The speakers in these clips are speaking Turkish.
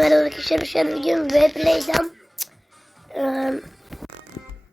Merhaba arkadaşlar, şu an bugün Webplay'den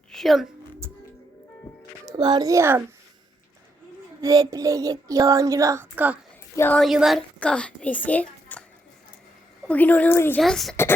şu vardı ya Webplay'de yalancılar, kah, yalancılar kahvesi. Bugün onu oynayacağız.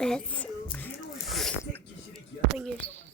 evet. Oynuyoruz.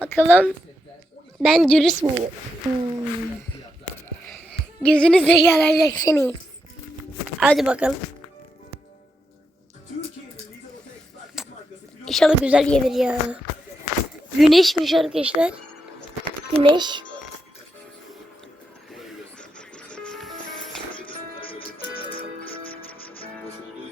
Bakalım ben dürüst müyüm? Hmm. Gözünüzle göreceksiniz. Hadi bakalım. İnşallah güzel gelir ya. Güneşmiş arkadaşlar. Güneş.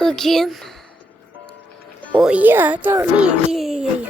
Bakayım. O ya tamam iyi iyi iyi. iyi.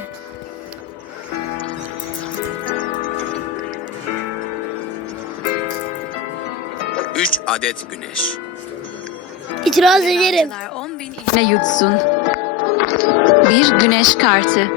Üç adet güneş. İtiraz ederim. 10 bin ne yutsun. Bir güneş kartı.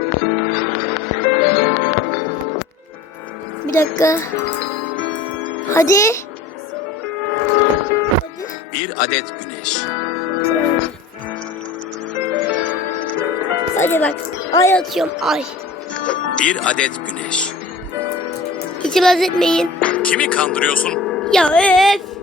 Bir dakika. Hadi. Bir adet güneş. Hadi bak. Ay atıyorum ay. Bir adet güneş. İtiraz etmeyin. Kimi kandırıyorsun? Ya öf.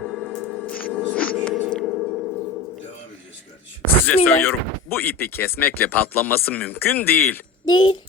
Size Bismillah. söylüyorum. Bu ipi kesmekle patlaması mümkün değil. Değil.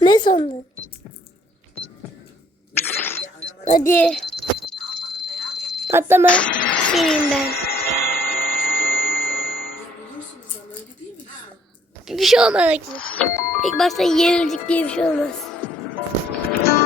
Ne sandın? Hadi. Patlama. Senin ben. Bir şey olmaz. İlk başta yenildik diye bir şey olmaz.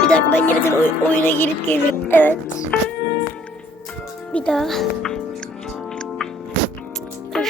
Bir dakika ben yeniden oy- oyuna girip geliyorum. Evet. Bir daha.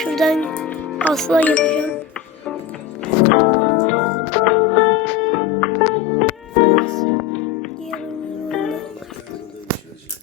Şuradan aslan yapacağım.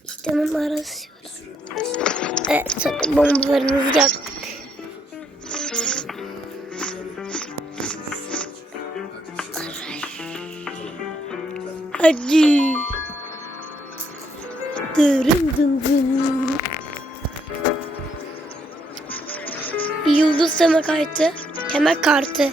İstemem arası. Evet, bombalarımızı yaktık. Hadi. Dırın dın dın. Yıldız tema kartı. Tema kartı.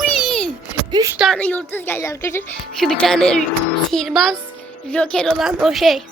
Uy! Üç tane yıldız geldi arkadaşlar. Şu bir tane sihirbaz joker olan o şey.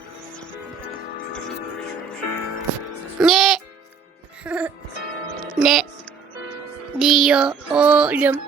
Ne? ne? Diyor oğlum.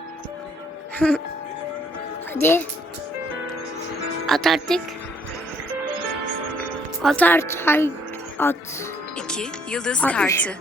Hadi. At artık. At artık. At. 2 yıldız Altmış. kartı.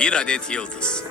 Bir adet yıldız.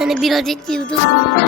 Yani bir adet yıldız var.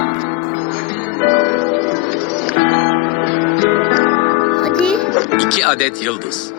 Hadi. İki adet yıldız.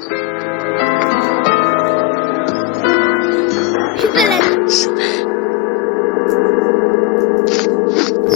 Şüphelen.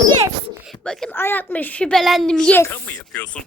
Yes. Bakın ay atmış. Şüphelendim. Yes. Yapıyorsun?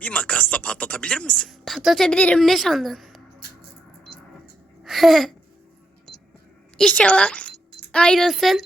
Bir makasla patlatabilir misin? Patlatabilirim. Ne sandın? İnşallah ayrılsın.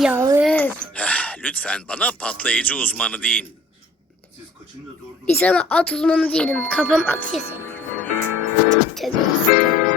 Ya evet. Eh, lütfen bana patlayıcı uzmanı deyin. Bir sana at uzmanı diyelim. Kafam at yesin. Tabii.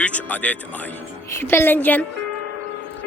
3 adet ay. Şüpheleneceğim.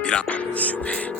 Bir an şüphe.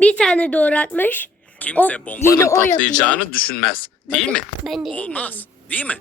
Bir tane doğru atmış. Kimse o, bombanın patlayacağını yapıyor. düşünmez. Değil ben, mi? Ben de Olmaz. Değil mi?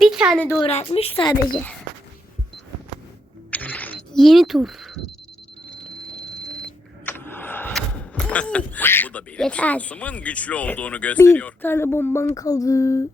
Bir tane doğru atmış sadece. Yeni tur. Bu da benim Yeter. güçlü olduğunu gösteriyor. Bir tane bomban kaldı.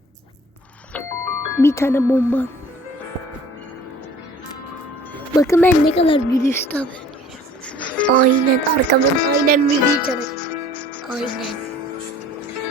Bir tane bomba. Bakın ben ne kadar dürüst davranıyorum. Aynen arkamdan aynen müziği çalıyor. Aynen.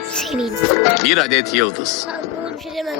Senin. Bir adet yıldız. Sana bir şey demem.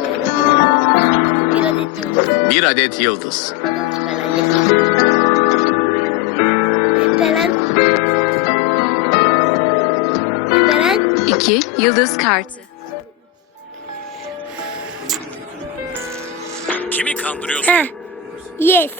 Bir adet yıldız. Bir adet yıldız. Şüphelenecek. Şüphelen. 2 yıldız kartı. Kimi kandırıyorsun? Heh. Yes.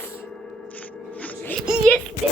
Yes.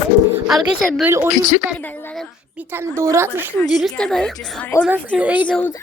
Arkadaşlar böyle oyun Küçük- ben zaten bir tane doğru atmıştım dürüst de ben. Ondan sonra öyle oldu.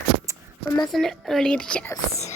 Ondan sonra öyle gideceğiz.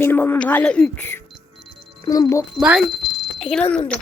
Benim babam hala 3. Bunun bu ben ekran önünde.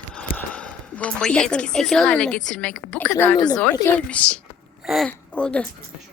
Bombayı dakika, etkisiz ekran hale oldu. getirmek bu Ekran kadar da oldu, zor ekran. değilmiş. He oldu.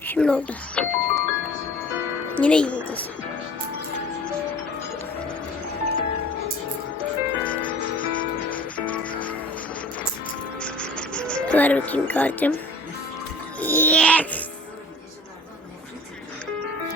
Şimdi oldu. Yine yıldız. Ver bakayım kartım. Yes.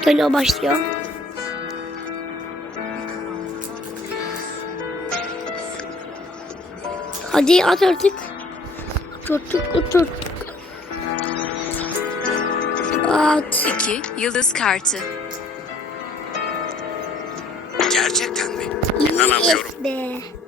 Dönüyor başlıyor. Hadi at artık. At artık. At. 2 yıldız kartı. Gerçekten mi? İnanamıyorum. Yes be.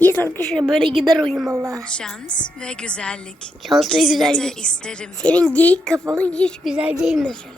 Yes arkadaşlar böyle gider oyun valla. Şans ve güzellik. Şans ve güzellik. isterim. Senin geyik kafalın hiç güzel değil mesela.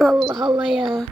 Allah Allah ya.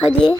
Hadi.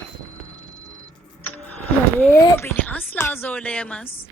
Hadi. Beni asla zorlayamaz.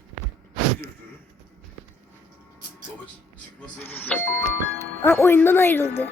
Aa, oyundan ayrıldı.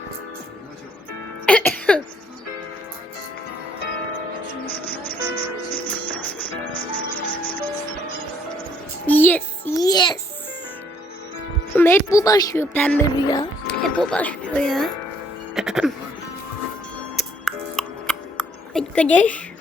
yes, yes. Ama hep bu başlıyor pembe rüya. Hep o başlıyor ya. Hadi kardeş.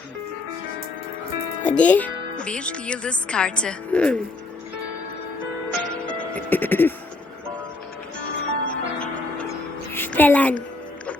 Hadi. Bir yıldız kartı. Hmm. Şüphelen.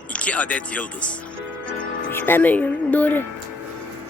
İki adet yıldız. Şüpheleniyorum. Doğru.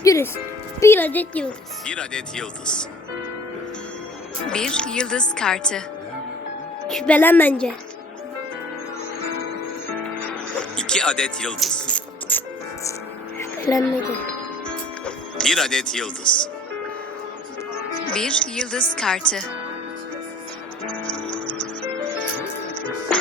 Dürüst. Bir adet yıldız. Bir adet yıldız. Bir yıldız kartı. Şüphelen bence. İki adet yıldız. Şüphelenmedi. Bir adet yıldız. Bir yıldız kartı.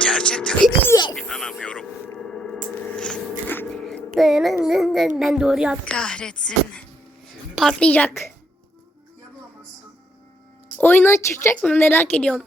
Gerçekten? Yes. İnanamıyorum. Ben doğru yaptım. Kahretsin. Patlayacak. Oyuna çıkacak mı merak ediyorum.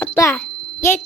Patla. Git.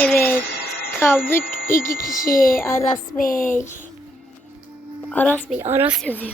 Evet. Kaldık iki kişi. Aras Bey. Aras Bey. Aras yazıyor.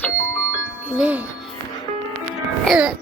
Ne? Evet.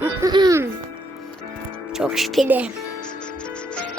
Çok şüpheli.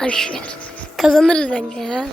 Aşırı. Kazanırız bence ya.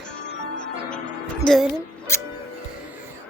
Dur.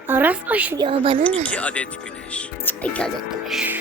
Aras başlıyor bana. İki adet güneş. İki adet güneş.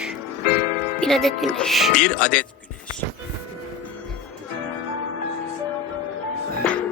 Bir adet güneş. Bir adet güneş.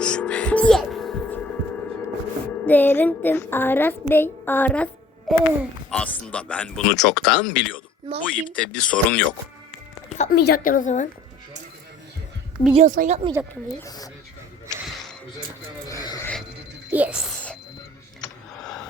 Şüphe. Yes. Derin dım Aras Bey. Aras. Ee, Aslında ben bunu çoktan biliyordum. Ne Bu yapayım? ipte bir sorun yok. yapmayacaktın o zaman. Biliyorsan yapmayacaktın. Yes.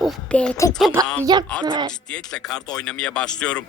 Of be tek tek Tamam patlayacak mı? artık ciddiyetle kart oynamaya başlıyorum.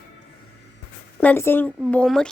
Ben de senin boğmak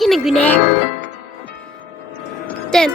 Yine güne. Dem.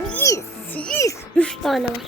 Yes, yes. Üç tane var.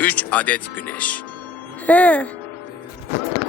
Üç adet güneş. Ha.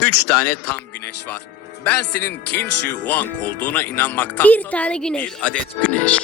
Üç tane tam güneş var. Ben senin Qin Shi Huang olduğuna inanmaktan Bir tane güneş. bir adet güneş.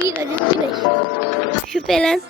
Bir adet güneş. Şüphelen.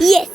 Yes.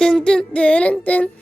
Dın dın dın dın.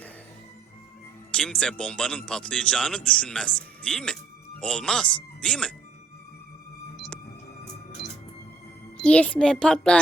Kimse bombanın patlayacağını düşünmez. Değil mi? Olmaz. Değil mi? Yes be patla.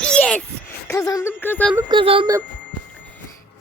Yes. Kazandım kazandım kazandım.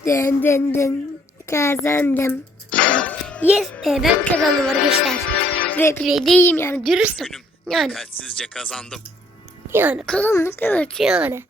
Dın dın dın. Kazandım. Yes be ben kazandım arkadaşlar. Ve play'deyim yani dürüstüm. Yani Dikkatsizce kazandım. yani kazandık evet yani.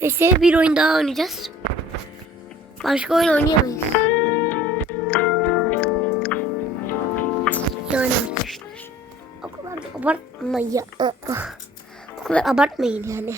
Neyse bir oyun daha oynayacağız. Başka oyun oynayamayız. Yani arkadaşlar. O kadar da abartma ya. Ah. O kadar abartmayın yani.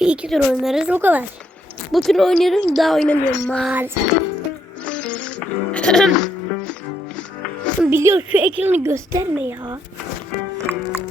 Bir iki tur oynarız o kadar. Bu tür oynuyoruz daha oynamıyorum maalesef. Biliyor şu ekranı gösterme ya.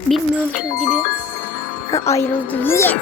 Bilmiyormuşuz gibi. Ha, ayrıldı. Yes.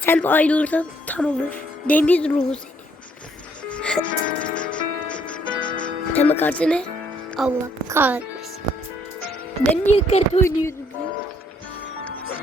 Sen ayrılırsan tam olur. Deniz ruhu seni. Tema kartı ne? Allah kahretmesin. Ben niye kart oynuyordum ya?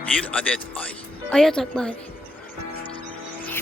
Bir adet ay. Aya tak bari.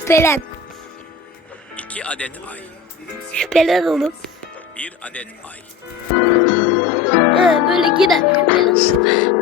Şüphelen. iki adet ay. Şüphelen oğlum. Bir adet ay. Ha, böyle gider. Şüphelen.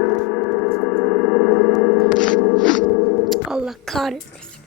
Allah kahretmesin.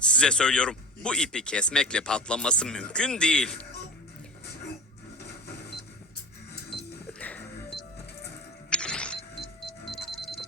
Size söylüyorum. Bu ipi kesmekle patlaması mümkün değil.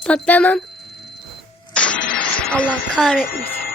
Patlamam. Allah kahretmesin.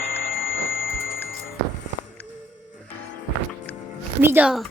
Bir daha.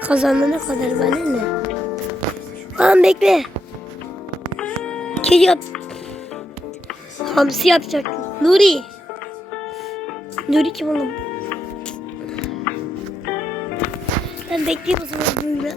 Kazanana kadar bana ne? Lan bekle. Kedi yap. Hamsi yapacaktım. Nuri. Nuri kim oğlum? Ben bekleyeyim o zaman böyle.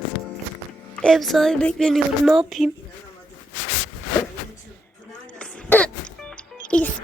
Ev sahibi bekleniyorum. Ne yapayım?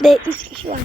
Be 3 kişi var.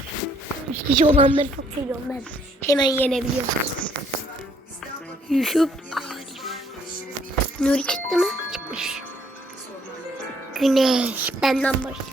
3 kişi olanları çok seviyorum ben. Hemen yenebiliyorum. Yusuf Arif. Nuri çıktı mı? Çıkmış. Güneş benden başlıyor.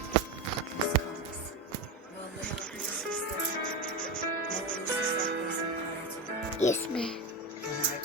Yes be.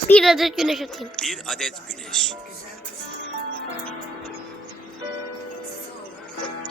Bir adet güneş atayım. Bir adet güneş.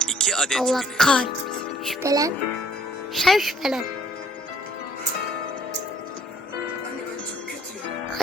İki adet Allah güneş. kahretsin. Şüphelen. Sen şüphelen.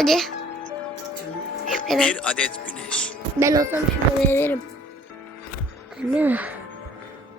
Hadi. Şüphelen. Bir adet güneş. Ben olsam şüphelenirim. Anne.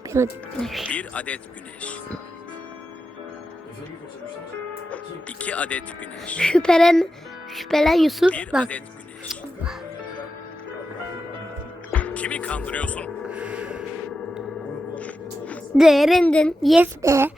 Bir adet güneş. Bir adet güneş. İki adet güneş. Şüphelen. Şüphelen Yusuf. Bir Bak. adet güneş. Kimi kandırıyorsun? Değerinden. Yes be.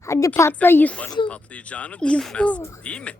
Hadi patla Yusuf. Düşünmezsin değil mi?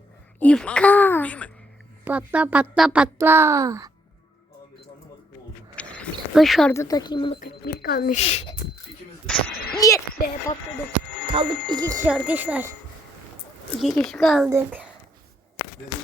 Yufka. Patla patla patla. Ben şarjı takayım bunu 41 kalmış. Yes be patladı. Kaldık iki kişi arkadaşlar. İki kişi kaldık.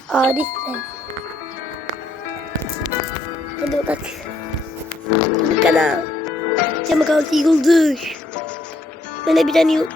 Arif de. Hadi bak. Bu kadar. Cama kaldı yıkıldı. Bana bir tane yıl...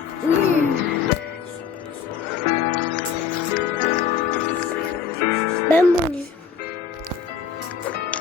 Ben mi oynayayım?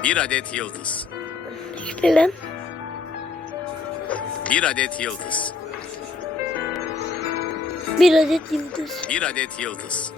Bir adet yıldız. Şüphelen. Bir adet yıldız. Bir adet yıldız. Bir adet yıldız.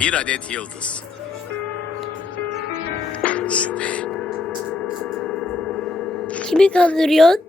Bir adet yıldız. Şüphe. Kimi kandırıyorsun?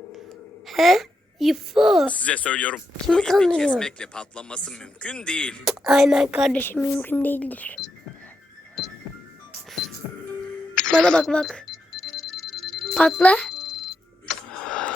He? Yufo. Size söylüyorum. Kimi bu ipi kandırıyor? kesmekle patlaması mümkün değil. Aynen kardeşim mümkün değildir. Bana bak bak. Patla.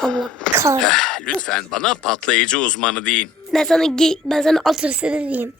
Allah kahretsin. Lütfen bana patlayıcı uzmanı deyin. Ben sana ge- ben sana at hırsızı diyeyim.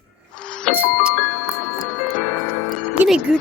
Yine gül.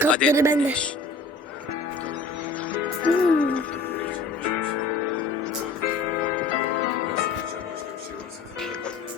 Kartları adet bende. Hmm.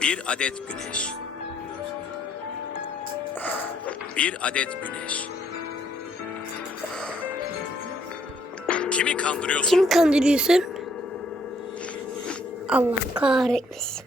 Bir adet güneş. Bir adet güneş. Kimi kandırıyorsun? Kim kandırıyorsun? Allah kahretmesin.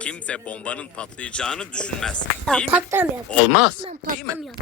Kimse bombanın patlayacağını düşünmez. Ya Değil mi? patlamayalım. Olmaz. Hemen Değil mi?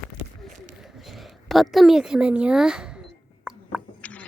Patlamayak hemen ya.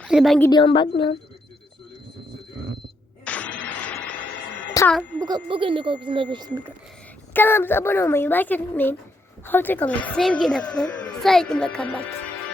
Hadi ben gidiyorum bakmıyorum. Tamam. Bu, bugünlük olsun arkadaşlar. Kanalımıza abone olmayı, like etmeyin. Hoşçakalın. Sevgiyle kalın. Saygıyla kalın.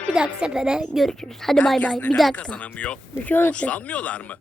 Bir dahaki sefere görüşürüz. Hadi bay bay. Bir dakika. kazanamıyor? Bir şey unuttum. Hoşlanmıyorlar mı?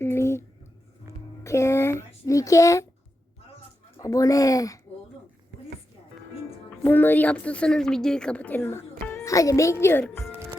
Like. Like. Abone. Bunları yaptıysanız videoyu kapatırım ben. Hadi bekliyorum.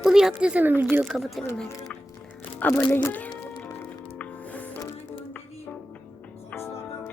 Bunu yaptıysanız videoyu kapatırım ben. Abonelik.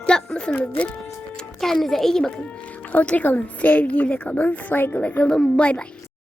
Yapmışsınızdır. Kendinize iyi bakın. Hoşça kalın. Sevgiyle kalın. Saygıyla kalın. Bay bay.